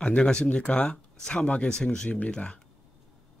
안녕하십니까 사막의 생수입니다.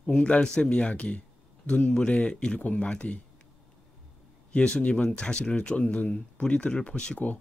옹달샘 이야기 눈물의 일곱 마디 예수님은 자신을 쫓는 무리들을 보시고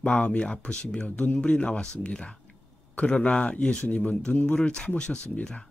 마음이 아프시며 눈물이 나왔습니다. 그러나 예수님은 눈물을 참으셨습니다.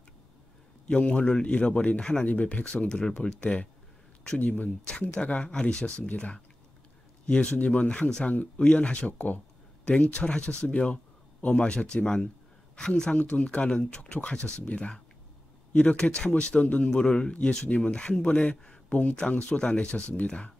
영혼을 잃어버린 하나님의 백성들을 볼 때 주님은 창자가 아니셨습니다. 예수님은 항상 의연하셨고 냉철하셨으며 엄하셨지만 항상 눈가는 촉촉하셨습니다. 이렇게 참으시던 눈물을 예수님은 한 번에 몽땅 쏟아내셨습니다.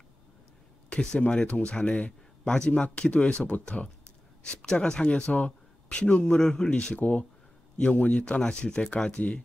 겟세만의 동산의 마지막 기도에서부터 십자가 상에서 피눈물을 흘리시고 영혼이 떠나실 때까지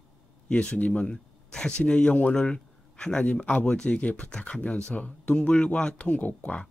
예수님은 자신의 영혼을 하나님 아버지에게 부탁하면서 눈물과 통곡과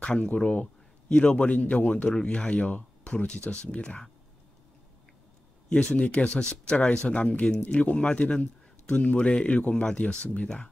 간구로 잃어버린 영혼들을 위하여 부르짖었습니다. 예수님께서 십자가에서 남긴 일곱 마디는 눈물의 일곱 마디였습니다.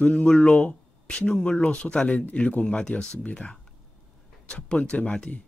눈물로 피눈물로 쏟아낸 일곱 마디였습니다. 첫 번째 마디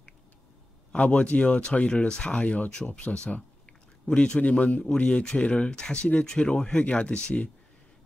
아버지여 저희를 사하여 주옵소서 우리 주님은 우리의 죄를 자신의 죄로 회개하듯이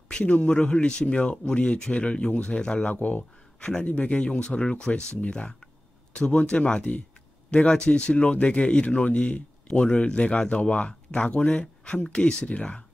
피눈물을 흘리시며 우리의 죄를 용서해 달라고 하나님에게 용서를 구했습니다. 두 번째 마디 내가 진실로 내게 이르노니 오늘 내가 너와 낙원에 함께 있으리라.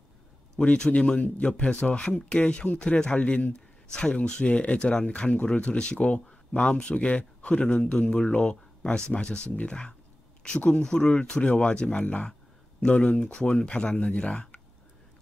우리 주님은 옆에서 함께 형틀에 달린 사형수의 애절한 간구를 들으시고 마음속에 흐르는 눈물로 말씀하셨습니다. 죽음 후를 두려워하지 말라. 너는 구원받았느니라.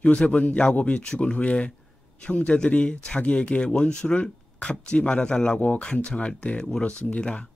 요셉은 야곱이 죽은 후에 형제들이 자기에게 원수를 갚지 말아달라고 간청할 때 울었습니다.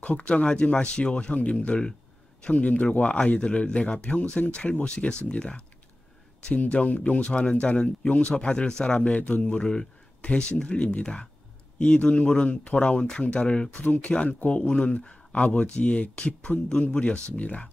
걱정하지 마시오 형님들 형님들과 아이들을 내가 평생 잘 모시겠습니다. 진정 용서하는 자는 용서받을 사람의 눈물을 대신 흘립니다. 이 눈물은 돌아온 탕자를 부둥켜 안고 우는 아버지의 깊은 눈물이었습니다.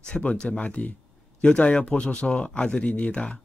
세 번째 마디 여자여 보소서 아들이니다.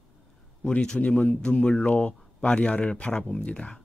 우리 주님은 눈물로 마리아를 바라봅니다.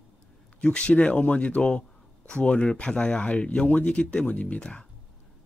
육신의 어머니도 구원을 받아야 할 영혼이기 때문입니다.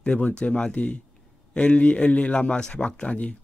네 번째 마디 엘리 엘리 라마 사박다니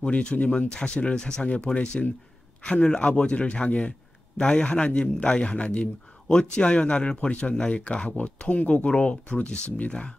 우리 주님은 자신을 세상에 보내신 하늘 아버지를 향해 나의 하나님 나의 하나님 어찌하여 나를 버리셨나이까 하고 통곡으로 부르짖습니다.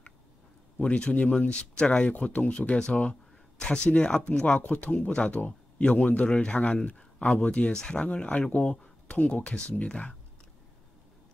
우리 주님은 십자가의 고통 속에서 자신의 아픔과 고통보다도 영혼들을 향한 아버지의 사랑을 알고 통곡했습니다.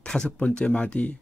다섯 번째 마디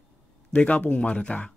내가 목마르다.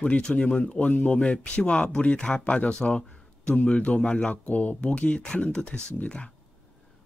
우리 주님은 온몸에 피와 물이 다 빠져서 눈물도 말랐고 목이 타는 듯 했습니다.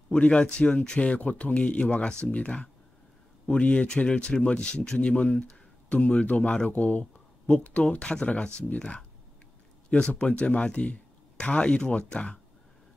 우리가 지은 죄의 고통이 이와 같습니다. 우리의 죄를 짊어지신 주님은 눈물도 마르고 목도 타들어갔습니다. 여섯 번째 마디 다 이루었다.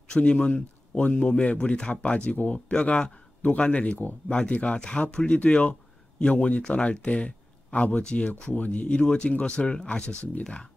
주님은 온몸에 물이 다 빠지고 뼈가 녹아내리고 마디가 다 분리되어 영혼이 떠날 때 아버지의 구원이 이루어진 것을 아셨습니다.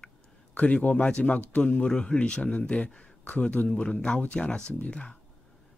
그리고 마지막 눈물을 흘리셨는데 그 눈물은 나오지 않았습니다.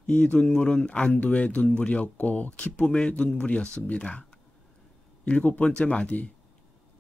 이 눈물은 안도의 눈물이었고 기쁨의 눈물이었습니다. 일곱 번째 마디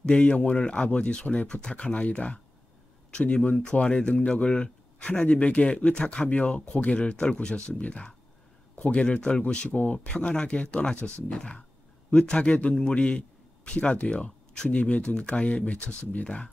내 영혼을 아버지 손에 부탁하나이다. 주님은 부활의 능력을 하나님에게 의탁하며 고개를 떨구셨습니다. 고개를 떨구시고 평안하게 떠나셨습니다. 의탁의 눈물이 피가 되어 주님의 눈가에 맺혔습니다.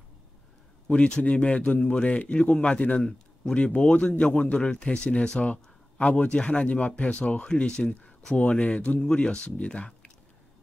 우리 주님의 눈물의 일곱 마디는 우리 모든 영혼들을 대신해서 아버지 하나님 앞에서 흘리신 구원의 눈물이었습니다.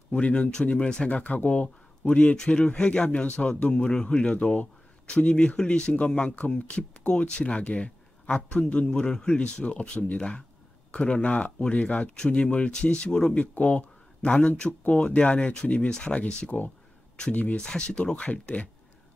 우리는 주님을 생각하고 우리의 죄를 회개하면서 눈물을 흘려도 주님이 흘리신 것만큼 깊고 진하게 아픈 눈물을 흘릴 수 없습니다. 그러나 우리가 주님을 진심으로 믿고 나는 죽고 내 안에 주님이 살아계시고 주님이 사시도록 할 때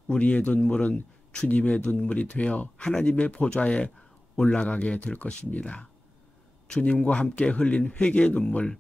우리의 눈물은 주님의 눈물이 되어 하나님의 보좌에 올라가게 될 것입니다. 주님과 함께 흘린 회개의 눈물,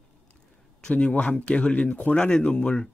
주님과 함께 흘린 고난의 눈물,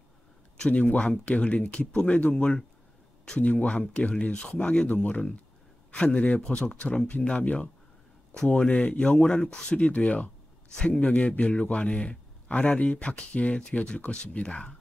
주님과 함께 흘린 기쁨의 눈물, 주님과 함께 흘린 소망의 눈물은 하늘의 보석처럼 빛나며 구원의 영원한 구슬이 되어 생명의 멸관에 알알이 박히게 되어질 것입니다.